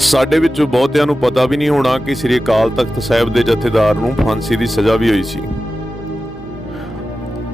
ਸਾਡੇ ਵਿੱਚੋਂ ਬਹੁਤਿਆਂ ਨੂੰ ਪਤਾ ਵੀ ਨਹੀਂ ਹੋਣਾ ਕਿ ਸ੍ਰੀ ਅਕਾਲ ਤਖਤ ਸਾਹਿਬ ਦੇ ਜਥੇਦਾਰ ਨੂੰ ਫਾਂਸੀ ਦੀ ਸਜ਼ਾ ਵੀ ਹੋਈ ਸੀ।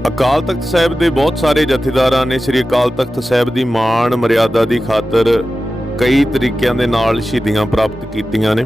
ਅਕਾਲ ਤਖਤ ਸਾਹਿਬ ਦੇ ਬਹੁਤ ਸਾਰੇ ਜਥੇਦਾਰਾਂ ਨੇ ਸ੍ਰੀ ਅਕਾਲ ਤਖਤ ਸਾਹਿਬ ਦੀ ਮਾਣ, ਮਰਿਆਦਾ ਦੀ ਖਾਤਰ ਕਈ ਤਰੀਕਿਆਂ ਦੇ ਨਾਲ ਸ਼ਹੀਦੀਆਂ ਪ੍ਰਾਪਤ ਕੀਤੀਆਂ ਨੇ।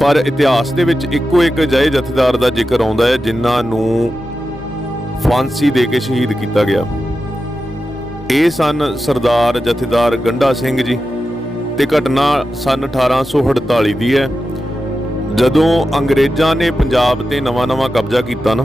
ਪਰ ਇਤਿਹਾਸ ਦੇ ਵਿੱਚ ਇੱਕੋ ਇੱਕ ਅਜਿਹੇ ਜਥੇਦਾਰ ਦਾ ਜ਼ਿਕਰ ਆਉਂਦਾ ਹੈ, ਜਿਨ੍ਹਾਂ ਨੂੰ ਫਾਂਸੀ ਦੇ ਕੇ ਸ਼ਹੀਦ ਕੀਤਾ ਗਿਆ। ਇਹ ਸਨ ਸਰਦਾਰ ਜਥੇਦਾਰ ਗੰਡਾ ਸਿੰਘ ਜੀ। ਤੇ ਘਟਨਾ ਸਨ 1848 ਦੀ ਹੈ। ਜਦੋਂ ਅੰਗਰੇਜ਼ਾਂ ਨੇ ਪੰਜਾਬ ਤੇ ਨਵਾਂ-ਨਵਾਂ ਕਬਜ਼ਾ ਕੀਤਾ ਨਾ,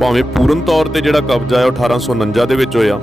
ਭਾਵੇਂ ਪੂਰਨ ਤੌਰ ਤੇ ਜਿਹੜਾ ਕਬਜ਼ਾ ਹੈ ਉਹ 1849 ਦੇ ਵਿੱਚ ਹੋਇਆ।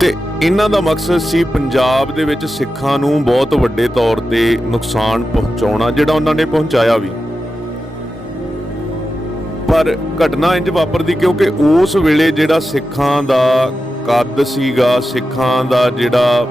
ਤੇ ਇਹਨਾਂ ਦਾ ਮਕਸਦ ਸੀ ਪੰਜਾਬ ਦੇ ਵਿੱਚ ਸਿੱਖਾਂ ਨੂੰ ਬਹੁਤ ਵੱਡੇ ਤੌਰ ਤੇ ਨੁਕਸਾਨ ਪਹੁੰਚਾਉਣਾ, ਜਿਹੜਾ ਉਹਨਾਂ ਨੇ ਪਹੁੰਚਾਇਆ ਵੀ। ਪਰ ਘਟਨਾ ਇੰਜ ਵਾਪਰਦੀ ਕਿਉਂਕਿ ਉਸ ਵੇਲੇ ਜਿਹੜਾ ਸਿੱਖਾਂ ਦਾ ਕੱਦ ਸੀਗਾ, ਸਿੱਖਾਂ ਦਾ ਜਿਹੜਾ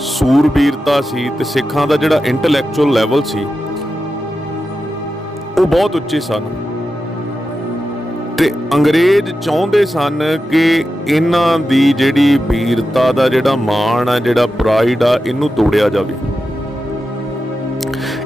ਸੂਰਬੀਰਤਾ ਸੀ ਤੇ ਸਿੱਖਾਂ ਦਾ ਜਿਹੜਾ ਇੰਟੈਲੈਕਚੁਅਲ ਲੈਵਲ ਸੀ, ਉਹ ਬਹੁਤ ਉੱਚੇ ਸਨ। ਤੇ ਅੰਗਰੇਜ਼ ਚਾਹੁੰਦੇ ਸਨ ਕਿ ਇਹਨਾਂ ਦੀ ਜਿਹੜੀ ਵੀਰਤਾ ਦਾ ਜਿਹੜਾ ਮਾਣ ਆ, ਜਿਹੜਾ ਪ੍ਰਾਈਡ ਆ, ਇਹਨੂੰ ਤੋੜਿਆ ਜਾਵੇ।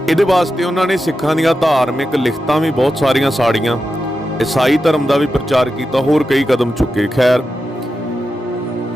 ਇਹਦੇ ਵਾਸਤੇ ਉਹਨਾਂ ਨੇ ਸਿੱਖਾਂ ਦੀਆਂ ਧਾਰਮਿਕ ਲਿਖਤਾਂ ਵੀ ਬਹੁਤ ਸਾਰੀਆਂ ਸਾੜੀਆਂ। ਈਸਾਈ ਧਰਮ ਦਾ ਵੀ ਪ੍ਰਚਾਰ ਕੀਤਾ, ਹੋਰ ਕਈ ਕਦਮ ਚੁੱਕੇ। ਖੈਰ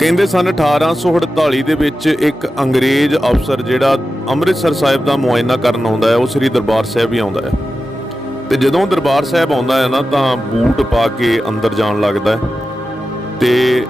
ਕਹਿੰਦੇ ਸਨ 1848 ਦੇ ਵਿੱਚ ਇੱਕ ਅੰਗਰੇਜ਼ ਅਫਸਰ ਜਿਹੜਾ ਅੰਮ੍ਰਿਤਸਰ ਸਾਹਿਬ ਦਾ ਮੁਆਇਨਾ ਕਰਨ ਆਉਂਦਾ ਹੈ, ਉਹ ਸ੍ਰੀ ਦਰਬਾਰ ਸਾਹਿਬ ਹੀ ਆਉਂਦਾ ਹੈ। ਤੇ ਜਦੋਂ ਦਰਬਾਰ ਸਾਹਿਬ ਆਉਂਦਾ ਹੈ ਨਾ, ਤਾਂ ਬੂਟ ਪਾ ਕੇ ਅੰਦਰ ਜਾਣ ਲੱਗਦਾ ਹੈ। ਤੇ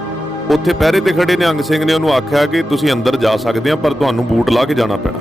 ਉੱਥੇ ਪਹਿਰੇ ਤੇ ਖੜੇ ਨਿਹੰਗ ਸਿੰਘ ਨੇ ਉਹਨੂੰ ਆਖਿਆ ਕਿ ਤੁਸੀਂ ਅੰਦਰ ਜਾ ਸਕਦੇ ਆ, ਪਰ ਤੁਹਾਨੂੰ ਬੂਟ ਲਾ ਕੇ ਜਾਣਾ ਪੈਣਾ।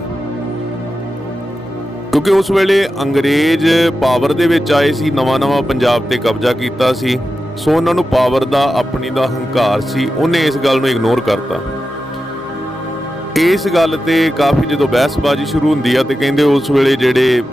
ਕਿਉਂਕਿ ਉਸ ਵੇਲੇ ਅੰਗਰੇਜ਼ ਪਾਵਰ ਦੇ ਵਿੱਚ ਆਏ ਸੀ, ਨਵਾਂ-ਨਵਾਂ ਪੰਜਾਬ ਤੇ ਕਬਜ਼ਾ ਕੀਤਾ ਸੀ। ਸੋ ਉਹਨਾਂ ਨੂੰ ਪਾਵਰ ਦਾ, ਆਪਣੀ ਦਾ ਹੰਕਾਰ ਸੀ, ਉਹਨੇ ਇਸ ਗੱਲ ਨੂੰ ਇਗਨੋਰ ਕਰਤਾ। ਇਸ ਗੱਲ ਤੇ ਕਾਫੀ ਜਦੋਂ ਬਹਿਸਬਾਜ਼ੀ ਸ਼ੁਰੂ ਹੁੰਦੀ ਆ ਤੇ ਕਹਿੰਦੇ ਉਸ ਵੇਲੇ ਜਿਹੜੇ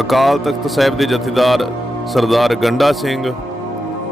ਅਕਾਲ ਤਖਤ ਸਾਹਿਬ ਦੇ ਜਥੇਦਾਰ ਸਰਦਾਰ ਗੰਡਾ ਸਿੰਘ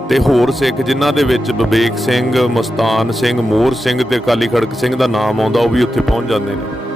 ਤੇ ਹੋਰ ਸਿੱਖ ਜਿਨ੍ਹਾਂ ਦੇ ਵਿੱਚ ਵਿਵੇਕ ਸਿੰਘ, ਮਸਤਾਨ ਸਿੰਘ, ਮੋਹਰ ਸਿੰਘ ਤੇ ਅਕਾਲੀ ਖੜਕ ਸਿੰਘ ਦਾ ਨਾਮ ਆਉਂਦਾ, ਉਹ ਵੀ ਉੱਥੇ ਪਹੁੰਚ ਜਾਂਦੇ ਨੇ।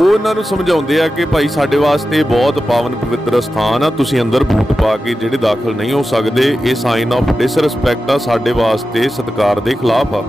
ਉਹ ਉਹਨਾਂ ਨੂੰ ਸਮਝਾਉਂਦੇ ਆ ਕਿ ਭਾਈ ਸਾਡੇ ਵਾਸਤੇ ਬਹੁਤ ਪਾਵਨ ਪਵਿੱਤਰ ਸਥਾਨ ਆ, ਤੁਸੀਂ ਅੰਦਰ ਬੂਟ ਪਾ ਕੇ ਜਿਹੜੇ ਦਾਖਲ ਨਹੀਂ ਹੋ ਸਕਦੇ, ਇਹ ਸਾਈਨ ਆਫ ਡਿਸਰੈਸਪੈਕਟ ਆ ਸਾਡੇ ਵਾਸਤੇ ਸਤਕਾਰ ਦੇ ਖਿਲਾਫ ਆ।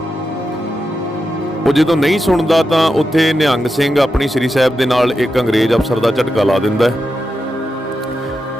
ਉਹ ਜਦੋਂ ਨਹੀਂ ਸੁਣਦਾ ਤਾਂ ਉੱਥੇ ਨਿਹੰਗ ਸਿੰਘ ਆਪਣੀ ਸ੍ਰੀ ਸਾਹਿਬ ਦੇ ਨਾਲ ਇੱਕ ਅੰਗਰੇਜ਼ ਅਫਸਰ ਦਾ ਝਟਕਾ ਲਾ ਦਿੰਦਾ ਹੈ।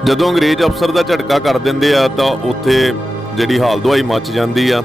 ਜਦੋਂ ਅੰਗਰੇਜ਼ ਅਫਸਰ ਦਾ ਝਟਕਾ ਕਰ ਦਿੰਦੇ ਆ ਤਾਂ ਉੱਥੇ ਜਿਹੜੀ ਹਾਲ ਦੁਆਈ ਮੱਚ ਜਾਂਦੀ ਆ।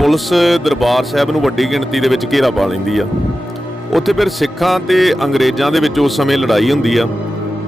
ਪੁਲਿਸ ਦਰਬਾਰ ਸਾਹਿਬ ਨੂੰ ਵੱਡੀ ਗਿਣਤੀ ਦੇ ਵਿੱਚ ਘੇਰਾ ਪਾ ਲੈਂਦੀ ਆ। ਉੱਥੇ ਫਿਰ ਸਿੱਖਾਂ ਤੇ ਅੰਗਰੇਜ਼ਾਂ ਦੇ ਵਿੱਚ ਉਸ ਸਮੇਂ ਲੜਾਈ ਹੁੰਦੀ ਆ,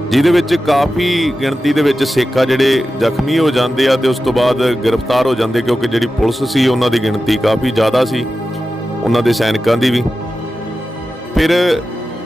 ਜਿਹਦੇ ਵਿੱਚ ਕਾਫੀ ਗਿਣਤੀ ਦੇ ਵਿੱਚ ਸਿੱਖ ਆ ਜਿਹੜੇ ਜ਼ਖਮੀ ਹੋ ਜਾਂਦੇ ਆ ਤੇ ਉਸ ਤੋਂ ਬਾਅਦ ਗ੍ਰਿਫਤਾਰ ਹੋ ਜਾਂਦੇ ਕਿਉਂਕਿ ਜਿਹੜੀ ਪੁਲਿਸ ਸੀ ਉਹਨਾਂ ਦੀ ਗਿਣਤੀ ਕਾਫੀ ਜ਼ਿਆਦਾ ਸੀ, ਉਹਨਾਂ ਦੇ ਸੈਨਿਕਾਂ ਦੀ ਵੀ। ਫਿਰ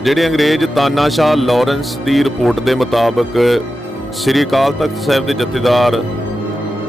ਜਿਹੜੇ ਅੰਗਰੇਜ਼ ਤਾਨਾਸ਼ਾਹ ਲਾਰੈਂਸ ਦੀ ਰਿਪੋਰਟ ਦੇ ਮੁਤਾਬਕ ਸ੍ਰੀ ਅਕਾਲ ਤਖਤ ਸਾਹਿਬ ਦੇ ਜਥੇਦਾਰ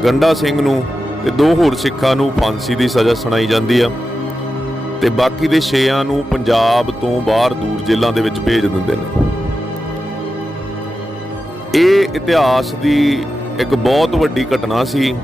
ਗੰਡਾ ਸਿੰਘ ਨੂੰ ਤੇ ਦੋ ਹੋਰ ਸਿੱਖਾਂ ਨੂੰ ਫਾਂਸੀ ਦੀ ਸਜ਼ਾ ਸੁਣਾਈ ਜਾਂਦੀ ਆ। ਤੇ ਬਾਕੀ ਦੇ ਛੇਆਂ ਨੂੰ ਪੰਜਾਬ ਤੋਂ ਬਾਹਰ ਦੂਰ ਜੇਲ੍ਹਾਂ ਦੇ ਵਿੱਚ ਭੇਜ ਦਿੰਦੇ ਨੇ। ਇਹ ਇਤਿਹਾਸ ਦੀ ਇੱਕ ਬਹੁਤ ਵੱਡੀ ਘਟਨਾ ਸੀ,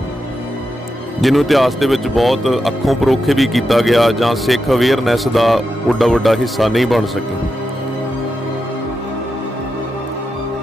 ਜਿਹਨੂੰ ਇਤਿਹਾਸ ਦੇ ਵਿੱਚ ਬਹੁਤ ਅੱਖੋਂ ਪਰੋਖੇ ਵੀ ਕੀਤਾ ਗਿਆ ਜਾਂ ਸਿੱਖ ਅਵੇਅਰਨੈਸ ਦਾ ਓਡਾ ਵੱਡਾ ਹਿੱਸਾ ਨਹੀਂ ਬਣ ਸਕੇ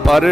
ਪਰ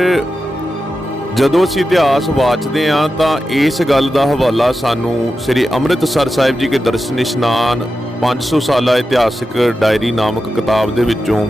ਜਦੋਂ ਅਸੀਂ ਇਤਿਹਾਸ ਵਾਚਦੇ ਹਾਂ ਤਾਂ ਇਸ ਗੱਲ ਦਾ ਹਵਾਲਾ ਸਾਨੂੰ ਸ੍ਰੀ ਅੰਮ੍ਰਿਤਸਰ ਸਾਹਿਬ ਜੀ ਕੇ ਦਰਸ਼ਨ ਇਸ਼ਨਾਨ 500 ਸਾਲਾ ਇਤਿਹਾਸਿਕ ਡਾਇਰੀ ਨਾਮਕ ਕਿਤਾਬ ਦੇ ਵਿੱਚੋਂ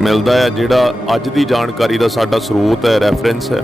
ਮਿਲਦਾ ਹੈ ਜਿਹੜਾ ਅੱਜ ਦੀ ਜਾਣਕਾਰੀ ਦਾ ਸਾਡਾ ਸਰੋਤ ਹੈ ਰੈਫਰੈਂਸ ਹੈ।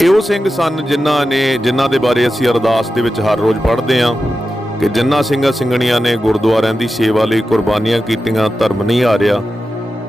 ਇਹੋ ਸਿੰਘ ਸਨ ਜਿਨ੍ਹਾਂ ਨੇ, ਜਿਨ੍ਹਾਂ ਦੇ ਬਾਰੇ ਅਸੀਂ ਅਰਦਾਸ ਦੇ ਵਿੱਚ ਹਰ ਰੋਜ਼ ਪੜ੍ਹਦੇ ਹਾਂ ਕਿ ਜਿਨ੍ਹਾਂ ਸਿੰਘਾਂ ਸਿੰਘਣੀਆਂ ਨੇ ਗੁਰਦੁਆਰਿਆਂ ਦੀ ਸੇਵਾ ਲਈ ਕੁਰਬਾਨੀਆਂ ਕੀਤੀਆਂ, ਧਰਮ ਨਹੀਂ ਹਾਰਿਆ,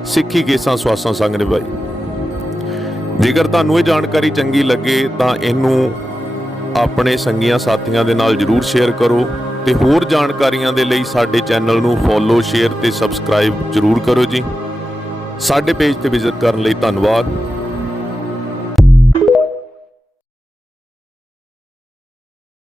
ਸਿੱਖੀ ਕੇਸਾਂ ਸਵਾਸਾਂ ਸੰਗ ਨਿਭਾਈ। ਜੇਕਰ ਤੁਹਾਨੂੰ ਇਹ ਜਾਣਕਾਰੀ ਚੰਗੀ ਲੱਗੇ ਤਾਂ ਇਹਨੂੰ ਆਪਣੇ ਸੰਗੀਆਂ ਸਾਥੀਆਂ ਦੇ ਨਾਲ ਜਰੂਰ ਸ਼ੇਅਰ ਕਰੋ। ਤੇ ਹੋਰ ਜਾਣਕਾਰੀਆਂ ਦੇ ਲਈ ਸਾਡੇ ਚੈਨਲ ਨੂੰ ਫੋਲੋ ਸ਼ੇਅਰ ਤੇ ਸਬਸਕ੍ਰਾਈਬ ਜਰੂਰ ਕਰੋ ਜੀ। ਸਾਡੇ ਪੇਜ ਤੇ ਵਿਜ਼ਿਟ ਕਰਨ ਲਈ ਧੰਨਵਾਦ।